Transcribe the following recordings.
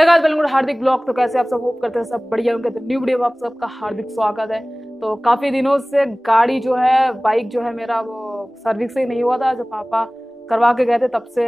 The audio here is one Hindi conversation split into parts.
है हार्दिक ब्लॉग तो कैसे आप सब होप करते हैं, सब बढ़िया होंगे। तो न्यू वीडियो में आप सबका हार्दिक स्वागत है। तो काफ़ी दिनों से गाड़ी जो है बाइक जो है मेरा, वो सर्विसिंग नहीं हुआ था। जब पापा करवा के गए थे, तब से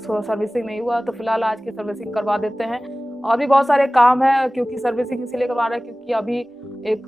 सर्विसिंग नहीं हुआ। तो फ़िलहाल आज की सर्विसिंग करवा देते हैं। और भी बहुत सारे काम है, क्योंकि सर्विसिंग इसीलिए करवा रहे हैं, क्योंकि अभी एक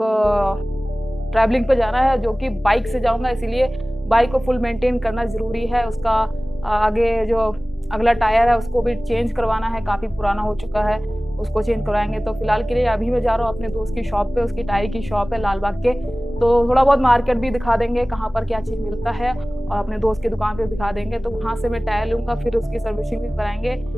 ट्रैवलिंग पे जाना है, जो कि बाइक से जाऊँगा। इसीलिए बाइक को फुल मेंटेन करना ज़रूरी है। उसका आगे जो अगला टायर है, उसको भी चेंज करवाना है, काफ़ी पुराना हो चुका है, उसको चेंज करवाएँगे। तो फ़िलहाल के लिए अभी मैं जा रहा हूँ अपने दोस्त की शॉप पे, उसकी टायर की शॉप है, लाल बाग के। तो थोड़ा बहुत मार्केट भी दिखा देंगे, कहाँ पर क्या चीज़ मिलता है, और अपने दोस्त की दुकान पे दिखा देंगे। तो वहाँ से मैं टायर लूँगा, फिर उसकी सर्विसिंग भी कराएँगे।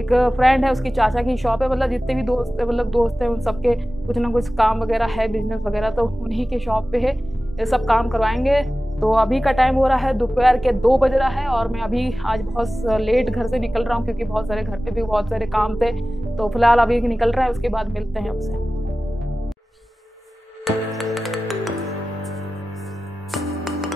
एक फ्रेंड है, उसकी चाचा की शॉप है मतलब जितने भी दोस्त मतलब दोस्त हैं, उन सबके कुछ ना कुछ काम वगैरह है बिज़नेस वगैरह तो उन्हीं के शॉप पे है, ये सब काम करवाएँगे। तो अभी का टाइम हो रहा है, दोपहर के दो बज रहा है और मैं अभी आज बहुत लेट घर से निकल रहा हूँ क्योंकि बहुत सारे घर पे भी बहुत सारे काम थे। तो फ़िलहाल अभी निकल रहा है, उसके बाद मिलते हैं आपसे।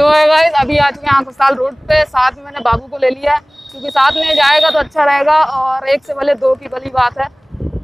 तो गाइस अभी आ चुके हैं आंकुशाल रोड पे, साथ में मैंने बाबू को ले लिया है, क्योंकि साथ में जाएगा तो अच्छा रहेगा, और एक से भले दो की भली बात है।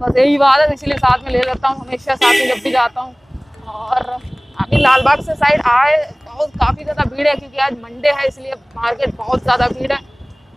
बस यही बात है, इसीलिए साथ में ले लेता हूँ, हमेशा साथ में जब भी जाता हूँ। और अभी लाल बाग से साइड आए, बहुत काफ़ी ज़्यादा भीड़ है, क्योंकि आज मंडे है, इसलिए मार्केट बहुत ज़्यादा भीड़ है।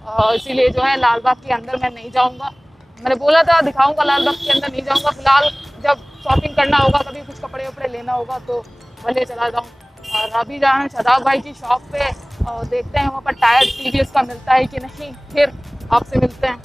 और इसीलिए जो है लाल बाग के अंदर मैं नहीं जाऊँगा। मैंने बोला था, दिखाऊँगा लाल बाग के अंदर नहीं जाऊँगा। फ़िलहाल जब शॉपिंग करना होगा कभी कुछ कपड़े वपड़े लेना होगा तो भले चला जाऊँ। और अभी जा रहे हैं शदाब भाई की शॉप पे और देखते हैं वहाँ पर टायर टी का मिलता है कि नहीं, फिर आपसे मिलते हैं।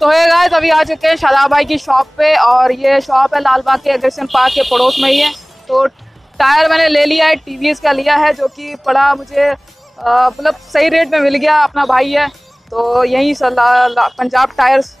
तो है गाइस अभी आ चुके हैं शदाब भाई की शॉप पे और ये शॉप है लालबाग के एग्रेशन पार्क के पड़ोस में ही है। तो टायर मैंने ले लिया है टी का लिया है, जो कि पड़ा मुझे मतलब सही रेट में मिल गया, अपना भाई है। तो यहीं पंजाब टायर्स,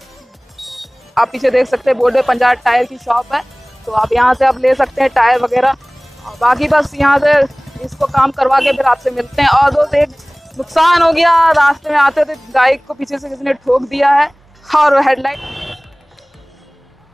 आप पीछे देख सकते हैं, बोर्ड पंजाब टायर की शॉप है। तो आप यहाँ से आप ले सकते हैं टायर वगैरह। और बाकी बस यहाँ से इसको काम करवा के फिर आपसे मिलते हैं। और दोस्त, एक नुकसान हो गया, रास्ते में आते थे गाय को पीछे से किसी ने ठोक दिया है और हेडलाइट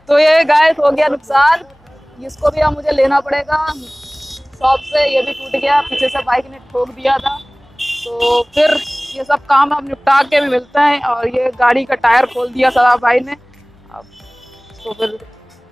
तो ये गाय हो गया नुकसान। इसको भी अब मुझे लेना पड़ेगा। शॉप से ये भी टूट गया, पीछे से बाइक ने ठोक दिया था। तो फिर ये सब काम अब निपटा के भी मिलते हैं और ये गाड़ी का टायर खोल दिया सदा भाई ने। अब तो फिर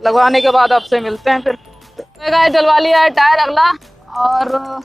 लगवाने के बाद आपसे मिलते हैं फिर। तो डलवा लिया है टायर अगला और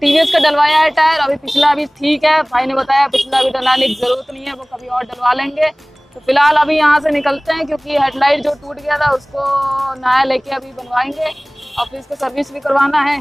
टीवीएस का डलवाया है टायर। अभी पिछला अभी ठीक है, भाई ने बताया, पिछला अभी डलाने की ज़रूरत नहीं है, वो कभी और डलवा लेंगे। तो फ़िलहाल अभी यहाँ से निकलते हैं, क्योंकि हेडलाइट जो टूट गया था, उसको नया लेके अभी बनवाएँगे। और फिर इसको सर्विस भी करवाना है।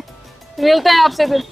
मिलते हैं आपसे फिर।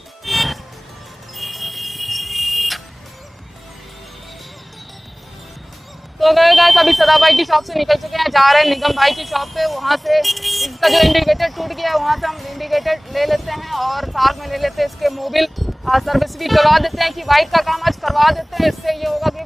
तो गए गए अभी सदा भाई की शॉप से निकल चुके हैं, जा रहे हैं निगम भाई की शॉप पे, वहाँ से इसका जो इंडिकेटर टूट गया है, वहाँ से हम इंडिकेटर ले लेते हैं और साथ में ले लेते हैं इसके मोबिल सर्विस भी करवा देते हैं कि बाइक का काम आज करवा देते हैं। इससे ये होगा कि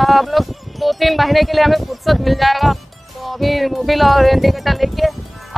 हम लोग दो तीन महीने के लिए हमें फुर्सत मिल जाएगा। तो अभी मोबिल और इंडिकेटर लेके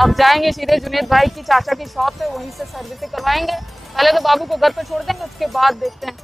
अब जाएँगे सीधे जुनेद भाई की, चाचा की शॉप पे, वहीं से सर्विसिंग करवाएँगे। पहले तो बाबू को घर पर छोड़ देंगे, उसके बाद देखते हैं।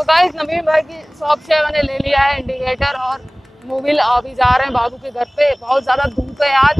तो गाइस नवीन भाई की शॉप से मैंने ले लिया है इंडिकेटर और मोबिल अभी जा रहे हैं बाबू के घर पे। बहुत ज़्यादा धूप है आज।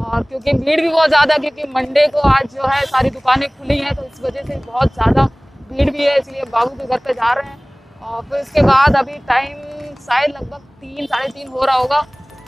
और क्योंकि भीड़ भी बहुत ज़्यादा क्योंकि मंडे को आज जो है सारी दुकानें खुली हैं तो इस वजह से बहुत ज़्यादा भीड़ भी है, इसलिए बाबू के घर पे जा रहे हैं। और फिर इसके बाद अभी टाइम शायद लगभग तीन, साढ़े तीन हो रहा होगा।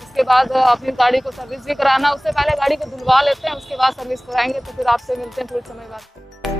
उसके बाद अपनी गाड़ी को सर्विस भी कराना उससे पहले गाड़ी को धुलवा लेते हैं, उसके बाद सर्विस कराएँगे तो फिर आपसे मिलते हैं थोड़े समय बाद।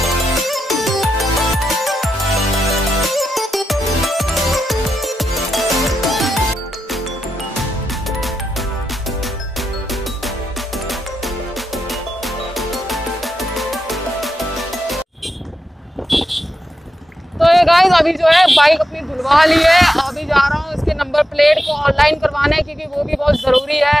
अभी जो है, बाइक अपनी धुलवा ली है। अभी जा रहा हूँ इसके नंबर प्लेट को ऑनलाइन करवाने, क्योंकि वो भी बहुत ज़रूरी है।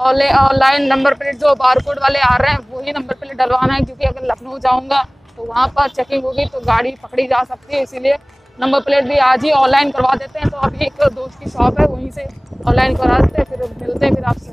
ऑनलाइन नंबर प्लेट जो बारकोड वाले आ रहे हैं, वही नंबर प्लेट डलवाना है, क्योंकि अगर लखनऊ जाऊँगा तो वहाँ पर चेकिंग होगी तो गाड़ी पकड़ी जा सकती है, इसीलिए नंबर प्लेट भी आज ही ऑनलाइन करवा देते हैं। तो अभी एक दोस्त की शॉप है, वहीं से ऑनलाइन करवा देते हैं, फिर मिलते हैं फिर आपसे।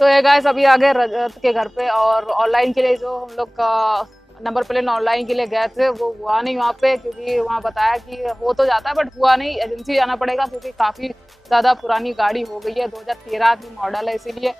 तो ये गाइस अभी आ गए रजत के घर पे, और ऑनलाइन के लिए जो हम लोग का नंबर प्लेट ऑनलाइन के लिए गए थे, वो हुआ नहीं वहाँ पे, क्योंकि वहाँ बताया कि हो तो जाता है बट हुआ नहीं। एजेंसी जाना पड़ेगा, क्योंकि काफ़ी ज़्यादा पुरानी गाड़ी हो गई है 2013 की मॉडल है इसीलिए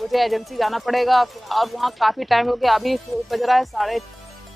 मुझे एजेंसी जाना पड़ेगा। और वहाँ काफ़ी टाइम हो गया, अभी बज रहा है साढ़े,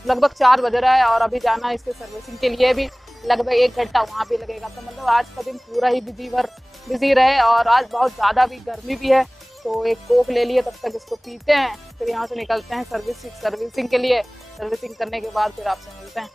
लगभग चार बज रहा है, और अभी जाना इसके सर्विसिंग के लिए भी, लगभग एक घंटा वहाँ भी लगेगा। तो मतलब आज का दिन पूरा ही बिज़ी भर बिज़ी रहे, और आज बहुत ज़्यादा भी गर्मी भी है तो एक कोक ले लिए, तब तक इसको पीते हैं। फिर यहाँ से निकलते हैं सर्विसिंग सर्विसिंग के लिए। सर्विसिंग करने के बाद फिर आपसे मिलते हैं।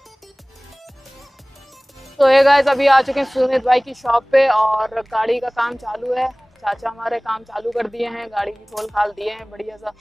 तो ये गाइस अभी आ चुके हैं सुमित भाई की शॉप पे और गाड़ी का काम चालू है। चाचा हमारे काम चालू कर दिए हैं, गाड़ी की खोल खाल दिए हैं, बढ़िया सा।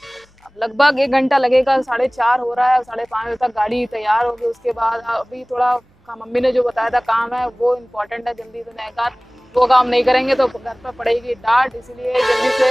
अब लगभग एक घंटा लगेगा, साढ़े चार हो रहा है साढ़े पाँच बजे तक गाड़ी तैयार होगी। उसके बाद अभी थोड़ा मम्मी ने जो बताया था काम है, वो इम्पोर्टेंट है। जल्दी से नया वो काम नहीं करेंगे तो घर पर पड़ेगी डांट, इसीलिए जल्दी से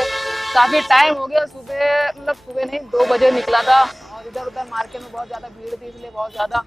काफ़ी टाइम हो गया, सुबह मतलब सुबह नहीं, दो बजे निकला था और इधर उधर मार्केट में बहुत ज़्यादा भीड़ थी, इसलिए बहुत ज़्यादा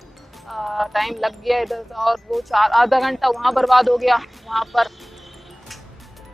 टाइम लग गया इधर और वो चार, आधा घंटा वहाँ बर्बाद हो गया, वहाँ पर।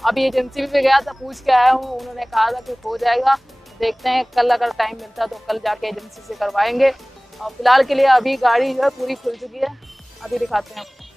अभी एजेंसी भी गया था, पूछ के आया हूँ, उन्होंने कहा था कि हो जाएगा, देखते हैं, कल अगर टाइम मिलता तो कल जाके एजेंसी से करवाएँगे। और फ़िलहाल के लिए अभी गाड़ी जो है पूरी खुल चुकी है, अभी दिखाते हैं आपको।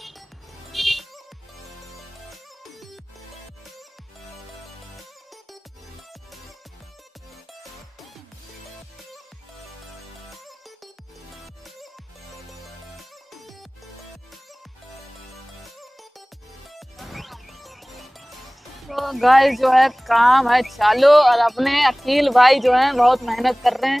तो गाइस जो है, काम है, चालू और अपने अकील भाई जो है, बहुत मेहनत कर रहे हैं।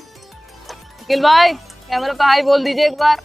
अकील भाई, कैमरे पे हाई बोल दीजिए एक बार।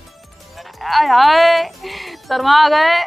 हाय हाय, शर्मा गए।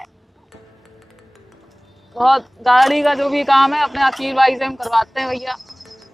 बहुत गाड़ी का जो भी काम है, अपने अकील भाई से हम करवाते हैं भैया।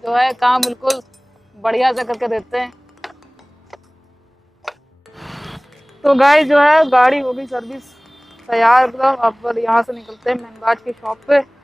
जो है, काम बिल्कुल बढ़िया से करके देते हैं। तो गाइस जो है, गाड़ी होगी सर्विस तैयार। अब यहाँ से निकलते हैं मेनबाज की शॉप पे।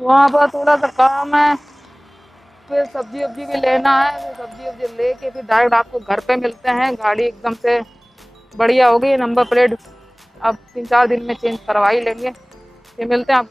वहाँ पर थोड़ा सा काम है, फिर सब्ज़ी वब्जी भी लेना है, फिर सब्ज़ी वब्जी लेके फिर डायरेक्ट आपको घर पे मिलते हैं। गाड़ी एकदम से बढ़िया हो गई नंबर प्लेट अब तीन चार दिन में चेंज करवा ही लेंगे। फिर मिलते हैं आप।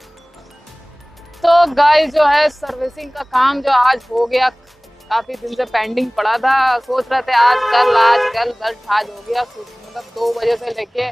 तो गाय जो है सर्विसिंग का काम जो आज हो गया, काफ़ी दिन से पेंडिंग पड़ा था। सोच रहे थे आज कल आज कल बस आज हो गया। मतलब दो बजे से लेके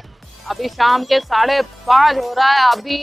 अभी शाम के साढ़े पाँच हो रहा है, अभी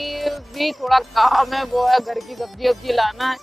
भी थोड़ा काम है, वो है घर की सब्ज़ी वब्जी लाना है।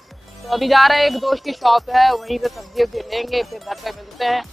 तो अभी जा रहे हैं, एक दोस्त की शॉप है, वहीं से सब्ज़ी वब्जी लेंगे, फिर घर पे मिलते हैं।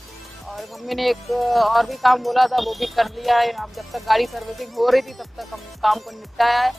और मम्मी ने एक और भी काम बोला था, वो भी कर लिया है। हम जब तक गाड़ी सर्विसिंग हो रही थी, तब तक हम काम को निपटाया है।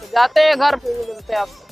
तो जाते हैं घर, फिर मिलते हैं आपको।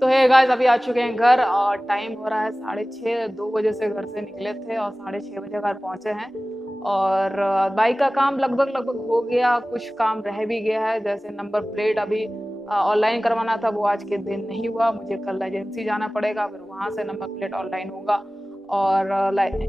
तो है गाइस अभी आ चुके हैं घर और टाइम हो रहा है साढ़े छः दो बजे से घर से निकले थे और साढ़े छः बजे घर पहुँचे हैं। और बाइक का काम लगभग लगभग हो गया, कुछ काम रह भी गया है, जैसे नंबर प्लेट अभी ऑनलाइन करवाना था, वो आज के दिन नहीं हुआ, मुझे कल एजेंसी जाना पड़ेगा, फिर वहाँ से नंबर प्लेट ऑनलाइन होगा, और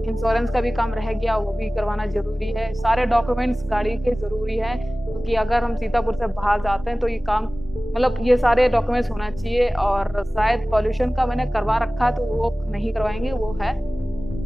इंश्योरेंस का भी काम रह गया, वो भी करवाना ज़रूरी है, सारे डॉक्यूमेंट्स गाड़ी के ज़रूरी है, क्योंकि अगर हम सीतापुर से बाहर जाते हैं तो ये काम मतलब ये सारे डॉक्यूमेंट्स होना चाहिए, और शायद पॉल्यूशन का मैंने करवा रखा है तो वो नहीं करवाएँगे, वो है।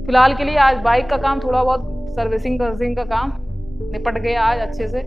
फ़िलहाल के लिए आज बाइक का काम थोड़ा बहुत सर्विसिंग वर्विसिंग का काम निपट गया आज अच्छे से।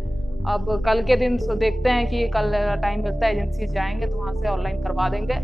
अब कल के दिन देखते हैं कि कल टाइम मिलता है एजेंसी जाएँगे तो वहाँ से ऑनलाइन करवा देंगे।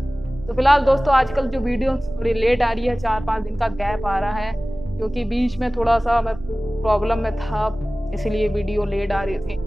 तो फ़िलहाल दोस्तों, आजकल जो वीडियो थोड़ी लेट आ रही है चार पाँच दिन का गैप आ रहा है, क्योंकि बीच में थोड़ा सा मैं प्रॉब्लम में था, इसलिए वीडियो लेट आ रही थी।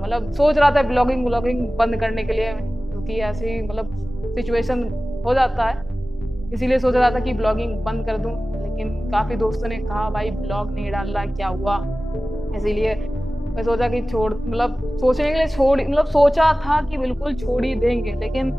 मतलब सोच रहा था ब्लॉगिंग व्लॉगिंग बंद करने के लिए, क्योंकि ऐसी मतलब सिचुएशन हो जाता है। इसीलिए सोच रहा था कि ब्लॉगिंग बंद कर दूँ। लेकिन काफ़ी दोस्तों ने कहा, भाई ब्लॉग नहीं डाल रहा क्या हुआ? इसीलिए मैं सोचा कि छोड़ मतलब सोचने के लिए छोड़ मतलब सोचा था कि बिल्कुल छोड़ ही देंगे, लेकिन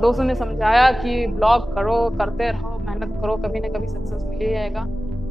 दोस्तों ने समझाया कि ब्लॉग करो, करते रहो, मेहनत करो, कभी ना कभी सक्सेस मिल ही जाएगा।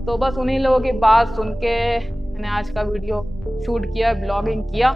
तो बस उन्हीं लोगों की बात सुन के मैंने आज का वीडियो शूट किया ब्लॉगिंग किया।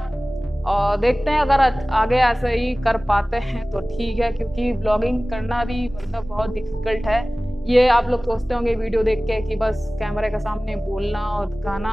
और देखते हैं अगर आगे ऐसे ही कर पाते हैं तो ठीक है, क्योंकि ब्लॉगिंग करना भी मतलब बहुत डिफ़िकल्ट है। ये आप लोग सोचते होंगे वीडियो देख के कि बस कैमरे के सामने बोलना और गाना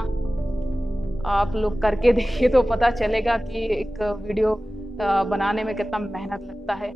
आप लोग करके देखिए तो पता चलेगा कि एक वीडियो बनाने में कितना मेहनत लगता है।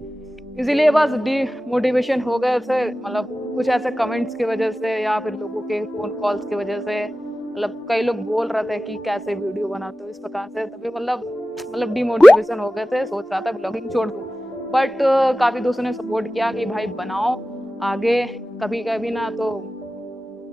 इसीलिए बस डिमोटिवेशन हो गए से मतलब कुछ ऐसे कमेंट्स की वजह से या फिर लोगों के फ़ोन कॉल्स की वजह से मतलब कई लोग बोल रहे थे कि कैसे वीडियो बनाते हो इस प्रकार से, तभी मतलब मतलब डिमोटिवेशन हो गए थे, सोच रहा था ब्लॉगिंग छोड़ दूँ। बट काफ़ी दोस्तों ने सपोर्ट किया कि भाई बनाओ आगे। कभी कभी ना तो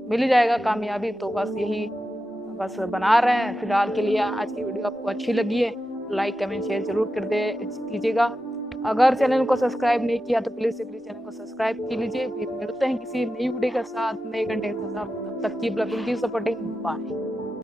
मिल जाएगा कामयाबी तो बस यही बस बना रहे हैं। फ़िलहाल के लिए आज की वीडियो आपको अच्छी लगी है लाइक कमेंट शेयर ज़रूर कर दे कीजिएगा अगर चैनल को सब्सक्राइब नहीं किया तो प्लीज़ से प्लीज़ चैनल को सब्सक्राइब की लीजिए। फिर मिलते हैं किसी नई वीडियो के साथ, नए कंटेंट के साथ। तब तक की की सपोर्टिंग बाय